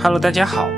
Hello，大家好，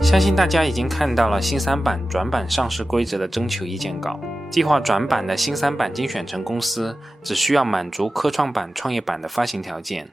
相信大家已经看到了新三板转板上市规则的征求意见稿。计划转板的新三板精选层公司只需要满足科创板、创业板的发行条件，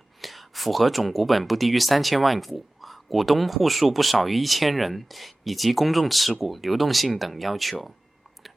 符合总股本不低于三千万股，股东户数不少于一千人，以及公众持股、流动性等要求。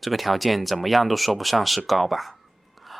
这个条件怎么样都说不上是高吧？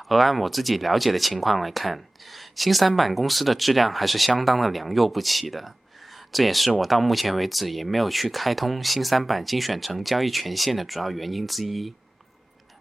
而按我自己了解的情况来看，新三板公司的质量还是相当的良莠不齐的。这也是我到目前为止也没有去开通新三板精选层交易权限的主要原因之一。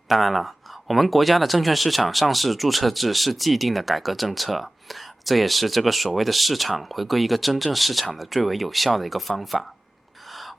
当然了，我们国家的证券市场上市注册制是既定的改革政策，这也是这个所谓的市场回归一个真正市场的最为有效的一个方法。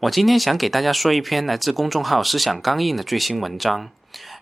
我今天想给大家说一篇来自公众号“思想刚硬”的最新文章，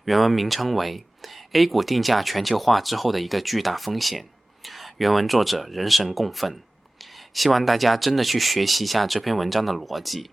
原文名称为《A 股定价全球化之后的一个巨大风险》，原文作者人神共愤。希望大家真的去学习一下这篇文章的逻辑，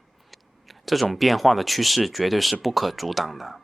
这种变化的趋势绝对是不可阻挡的。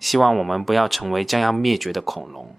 希望我们不要成为将要灭绝的恐龙。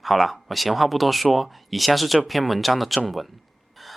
好了，我闲话不多说，以下是这篇文章的正文。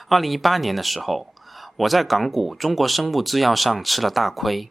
二零一八年的时候，我在港股中国生物制药上吃了大亏，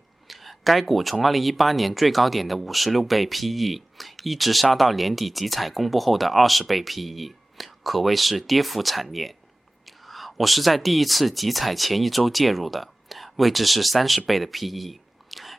该股从二零一八年最高点的五十六倍 PE，一直杀到年底集采公布后的二十倍 PE，可谓是跌幅惨烈。我是在第一次集采前一周介入的，位置是三十倍的 PE。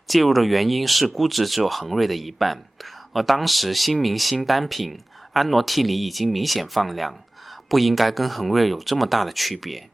介入的原因是估值只有恒瑞的一半，而当时新明星单品安诺替尼已经明显放量，不应该跟恒瑞有这么大的区别。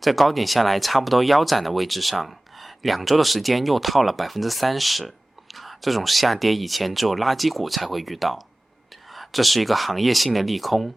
在高点下来差不多腰斩的位置上，两周的时间又套了百分之三十，这种下跌以前只有垃圾股才会遇到，这是一个行业性的利空。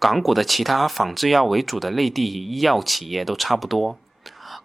港股的其他仿制药为主的内地医药企业都差不多，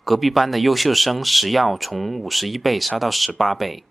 隔壁班的优秀生食药从五十一倍杀到十八倍，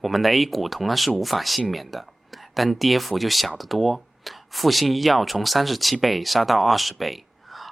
我们的 A 股同样是无法幸免的，但跌幅就小得多。复星医药从三十七倍杀到二十倍，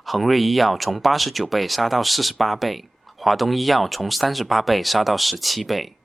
恒瑞医药从八十九倍杀到四十八倍，华东医药从三十八倍杀到十七倍。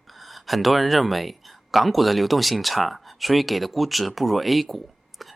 很多人认为港股的流动性差，所以给的估值不如 A 股。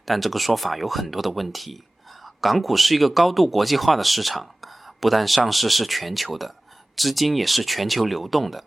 但这个说法有很多的问题。港股是一个高度国际化的市场，不但上市是全球的，资金也是全球流动的。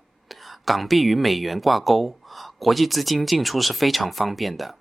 港币与美元挂钩，国际资金进出是非常方便的。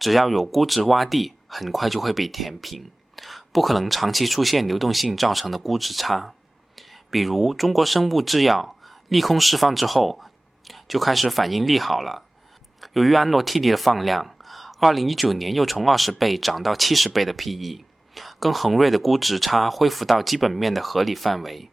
只要有估值洼地，很快就会被填平，不可能长期出现流动性造成的估值差。比如中国生物制药，利空释放之后，就开始反应利好了。由于安诺替尼的放量。二零一九年又从二十倍涨到七十倍的 PE，跟恒瑞的估值差恢复到基本面的合理范围，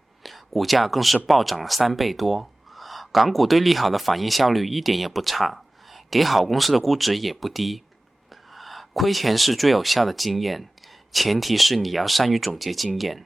股价更是暴涨了三倍多。港股对利好的反应效率一点也不差，给好公司的估值也不低。亏钱是最有效的经验，前提是你要善于总结经验。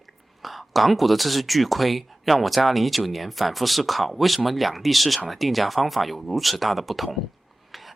港股的这次巨亏，让我在二零一九年反复思考，为什么两地市场的定价方法有如此大的不同。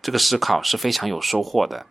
这个思考是非常有收获的，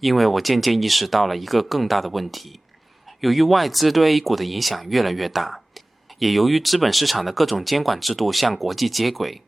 因为我渐渐意识到了一个更大的问题：由于外资对 A 股的影响越来越大，也由于资本市场的各种监管制度向国际接轨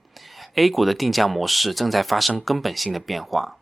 ，A 股的定价模式正在发生根本性的变化。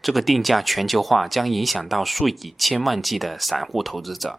这个定价全球化将影响到数以千万计的散户投资者。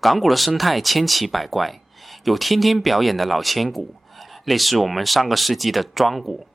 港股的生态千奇百怪，有天天表演的老千股，类似我们上个世纪的庄股。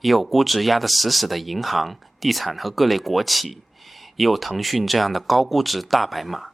也有估值压得死死的银行、地产和各类国企，也有腾讯这样的高估值大白马。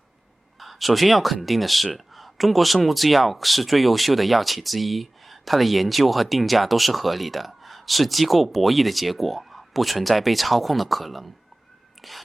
首先要肯定的是，中国生物制药是最优秀的药企之一，它的研究和定价都是合理的，是机构博弈的结果，不存在被操控的可能。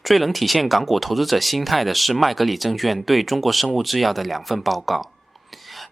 最能体现港股投资者心态的是麦格理证券对中国生物制药的两份报告。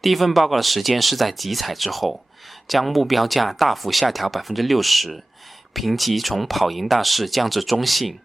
第一份报告的时间是在集采之后。将目标价大幅下调百分之六十，评级从跑赢大势降至中性，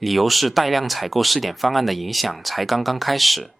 理由是带量采购试点方案的影响才刚刚开始。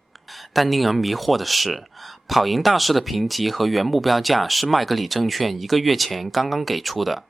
但令人迷惑的是，跑赢大势的评级和原目标价是麦格理证券一个月前刚刚给出的，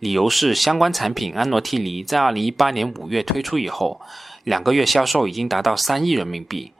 理由是相关产品安诺替尼在二零一八年五月推出以后，两个月销售已经达到三亿人民币，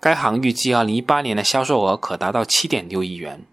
该行预计二零一八年的销售额可达到七点六亿元。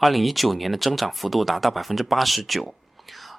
二零一九年的增长幅度达到百分之八十九，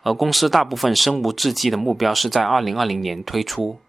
而公司大部分生物制剂的目标是在二零二零年推出。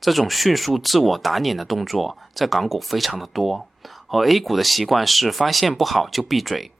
这种迅速自我打脸的动作在港股非常的多，而 A 股的习惯是发现不好就闭嘴，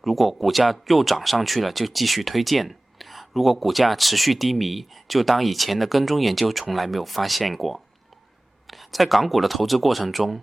如果股价又涨上去了就继续推荐，如果股价持续低迷，就当以前的跟踪研究从来没有发现过。在港股的投资过程中，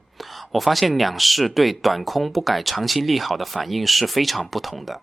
我发现两市对短空不改长期利好的反应是非常不同的。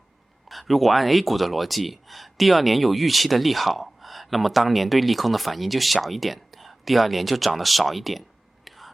如果按 A 股的逻辑，第二年有预期的利好，那么当年对利空的反应就小一点，第二年就涨得少一点。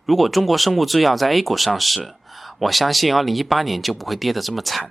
如果中国生物制药在 A 股上市，我相信，二零一八年就不会跌得这么惨，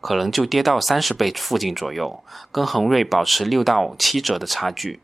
可能就跌到三十倍附近左右，跟恒瑞保持六到七折的差距。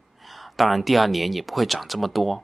当然，第二年也不会涨这么多。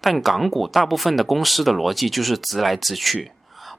但港股大部分的公司的逻辑就是直来直去，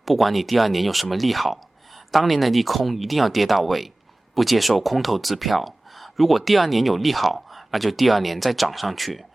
不管你第二年有什么利好，当年的利空一定要跌到位，不接受空头支票。如果第二年有利好，那就第二年再涨上去。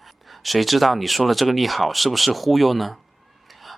谁知道你说的这个利好是不是忽悠呢？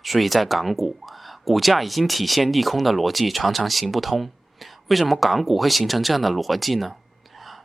所以在港股。股价已经体现利空的逻辑常常行不通，为什么港股会形成这样的逻辑呢？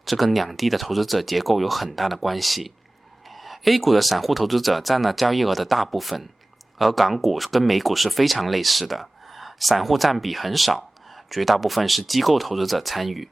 这跟两地的投资者结构有很大的关系。A 股的散户投资者占了交易额的大部分，而港股跟美股是非常类似的，散户占比很少，绝大部分是机构投资者参与。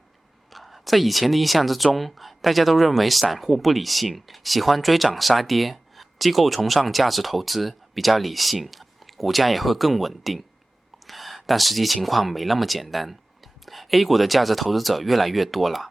在以前的印象之中，大家都认为散户不理性，喜欢追涨杀跌，机构崇尚价值投资，比较理性。股价也会更稳定，但实际情况没那么简单。A 股的价值投资者越来越多了，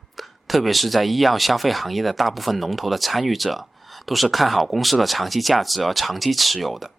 特别是在医药消费行业的大部分龙头的参与者，都是看好公司的长期价值而长期持有的。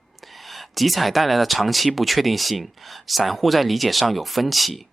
集采带来的长期不确定性，散户在理解上有分歧，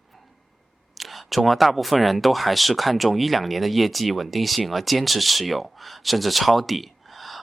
从而大部分人都还是看重一两年的业绩稳定性而坚持持有，甚至抄底。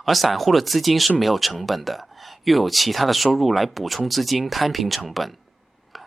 而散户的资金是没有成本的。又有其他的收入来补充资金摊平成本，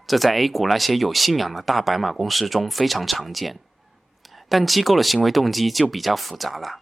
这在 A 股那些有信仰的大白马公司中非常常见。但机构的行为动机就比较复杂了。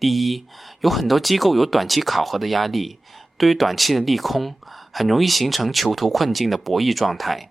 第一，有很多机构有短期考核的压力，对于短期的利空，很容易形成囚徒困境的博弈状态。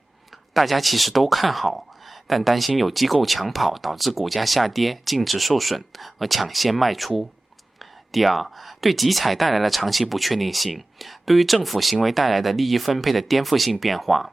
大家其实都看好，但担心有机构抢跑导致股价下跌、净值受损而抢先卖出。第二，对集采带来的长期不确定性，对于政府行为带来的利益分配的颠覆性变化，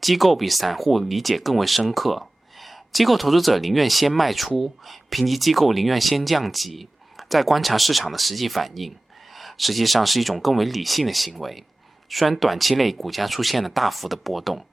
机构比散户理解更为深刻。机构投资者宁愿先卖出，评级机构宁愿先降级，在观察市场的实际反应，实际上是一种更为理性的行为。虽然短期内股价出现了大幅的波动，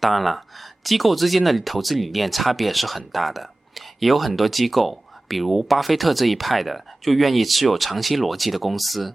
当然了，机构之间的投资理念差别也是很大的，也有很多机构。比如巴菲特这一派的，就愿意持有长期逻辑的公司，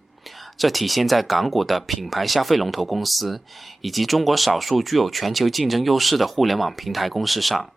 这体现在港股的品牌消费龙头公司，以及中国少数具有全球竞争优势的互联网平台公司上，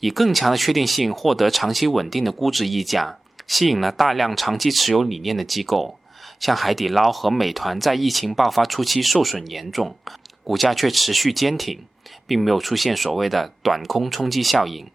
以更强的确定性获得长期稳定的估值溢价，吸引了大量长期持有理念的机构，像海底捞和美团，在疫情爆发初期受损严重，股价却持续坚挺，并没有出现所谓的短空冲击效应，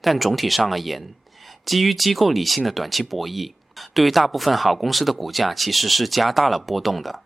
但总体上而言。基于机构理性的短期博弈，对于大部分好公司的股价其实是加大了波动的，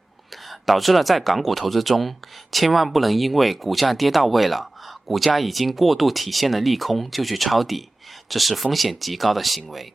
导致了在港股投资中，千万不能因为股价跌到位了，股价已经过度体现了利空就去抄底，这是风险极高的行为。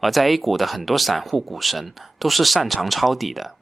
而在 A 股的很多散户股神都是擅长抄底的，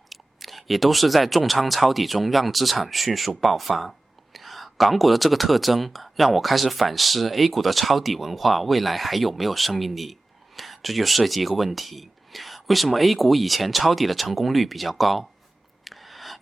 也都是在重仓抄底中让资产迅速爆发。港股的这个特征让我开始反思 A 股的抄底文化未来还有没有生命力？这就涉及一个问题：为什么 A 股以前抄底的成功率比较高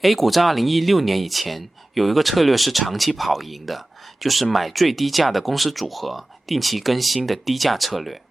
？A 股在2016年以前有一个策略是长期跑赢的，就是买最低价的公司组合，定期更新的低价策略。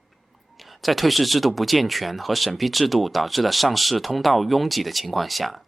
在退市制度不健全和审批制度导致了上市通道拥挤的情况下，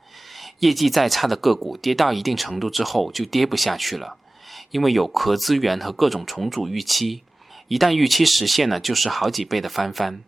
业绩再差的个股跌到一定程度之后就跌不下去了。因为有壳资源和各种重组预期，一旦预期实现了，就是好几倍的翻番。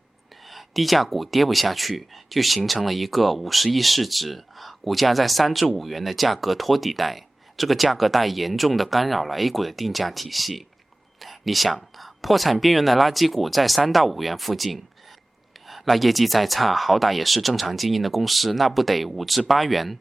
低价股跌不下去，就形成了一个五十亿市值、股价在三至五元的价格托底带。这个价格带严重的干扰了 A 股的定价体系。你想，破产边缘的垃圾股在三到五元附近，那业绩再差，好歹也是正常经营的公司，那不得五至八元？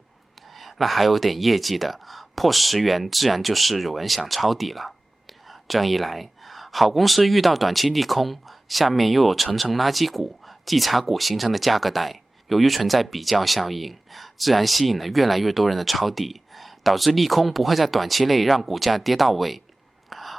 那还有点业绩的。破十元，自然就是有人想抄底了。这样一来，好公司遇到短期利空，下面又有层层垃圾股、绩差股形成的价格带，由于存在比较效应，自然吸引了越来越多人的抄底，导致利空不会在短期内让股价跌到位，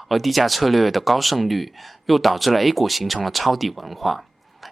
而低价策略的高胜率又导致了 A 股形成了抄底文化。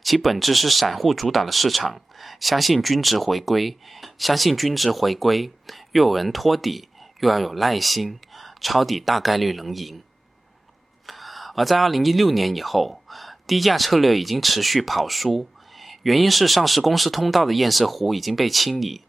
其本质是散户主导的市场，相信均值回归，相信均值回归，又有人托底，又要有耐心，抄底大概率能赢。而在二零一六年以后，低价策略已经持续跑输，原因是上市公司通道的堰塞湖已经被清理。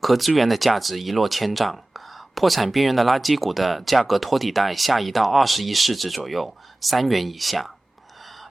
可资源的价值一落千丈，破产边缘的垃圾股的价格托底带下移到二十亿市值左右，三元以下。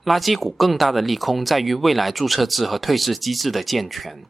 垃圾股更大的利空在于未来注册制和退市机制的健全。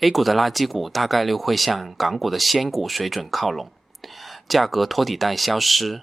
A 股的垃圾股大概率会向港股的仙股水准靠拢，价格托底带消失，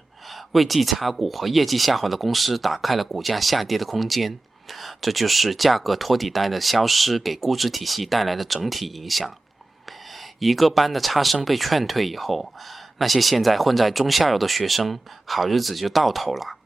为绩差股和业绩下滑的公司打开了股价下跌的空间。这就是价格托底带的消失给估值体系带来的整体影响。一个班的差生被劝退以后，那些现在混在中下游的学生，好日子就到头了。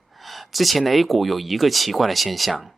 之前的 A 股有一个奇怪的现象：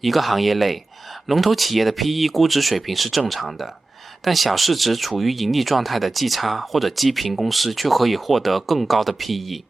一个行业内龙头企业的 PE 估值水平是正常的，但小市值处于盈利状态的绩差或者基平公司却可以获得更高的 PE。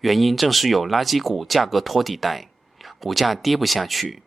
原因正是有垃圾股价格托底带，股价跌不下去。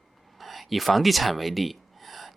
以房地产为例，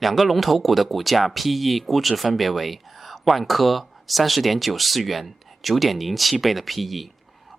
两个龙头股的股价 PE 估值分别为。万科三十点九四元，九点零七倍的 P/E；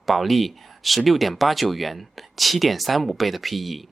保利十六点八九元，七点三五倍的 P/E。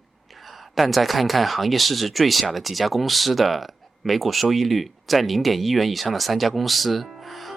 但再看看行业市值最小的几家公司的每股收益率，在零点一元以上的三家公司：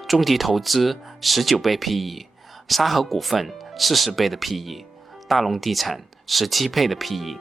中迪投资十九倍 P/E，沙河股份四十倍的 P/E，大龙地产十七倍的 P/E，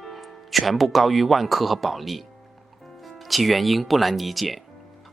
全部高于万科和保利。其原因不难理解。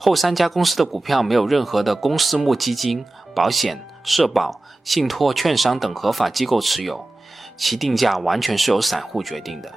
后三家公司的股票没有任何的公私募基金、保险、社保、信托、券商等合法机构持有，其定价完全是由散户决定的，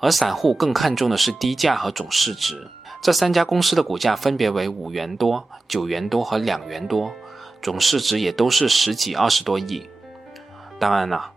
而散户更看重的是低价和总市值。这三家公司的股价分别为五元多、九元多和两元多，总市值也都是十几、二十多亿。当然了，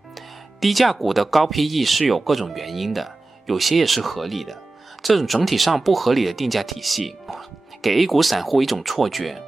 低价股的高 PE 是有各种原因的，有些也是合理的。这种整体上不合理的定价体系。给 A 股散户一种错觉，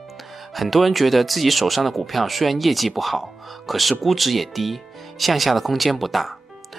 很多人觉得自己手上的股票虽然业绩不好，可是估值也低，向下的空间不大。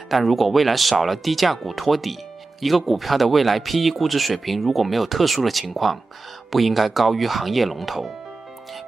但如果未来少了低价股托底，一个股票的未来 PE 估值水平如果没有特殊的情况，不应该高于行业龙头，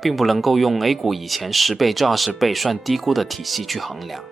并不能够用 A 股以前十倍至二十倍算低估的体系去衡量。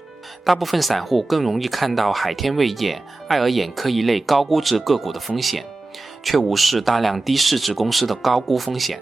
大部分散户更容易看到海天味业、爱尔眼科一类高估值个股的风险。却无视大量低市值公司的高估风险。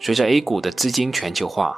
随着 A 股的资金全球化，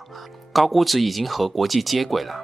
高估值已经和国际接轨了。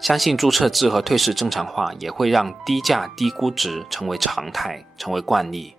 相信注册制和退市正常化也会让低价低估值成为常态，成为惯例。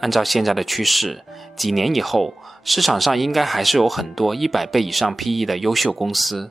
按照现在的趋势，几年以后，市场上应该还是有很多一百倍以上 PE 的优秀公司，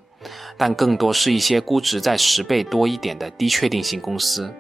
但更多是一些估值在十倍多一点的低确定性公司。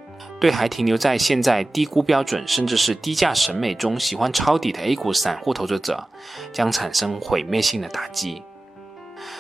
对还停留在现在低估标准甚至是低价审美中喜欢抄底的 A 股散户投资者，将产生毁灭性的打击。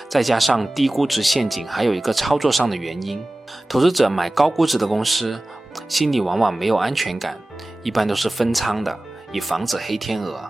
再加上低估值陷阱，还有一个操作上的原因：投资者买高估值的公司，心里往往没有安全感，一般都是分仓的，以防止黑天鹅。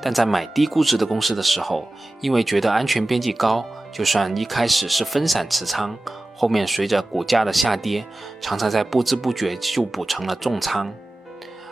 但在买低估值的公司的时候，因为觉得安全边际高，就算一开始是分散持仓。后面随着股价的下跌，常常在不知不觉就补成了重仓。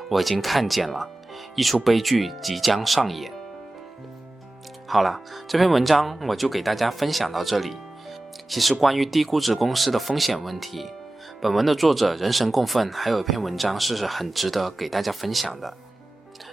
我已经看见了，一出悲剧即将上演。好了，这篇文章我就给大家分享到这里。其实关于低估值公司的风险问题，本文的作者人神共愤还有一篇文章是很值得给大家分享的。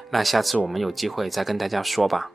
那下次我们有机会再跟大家说吧。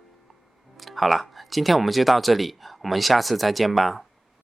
好了，今天我们就到这里，我们下次再见吧。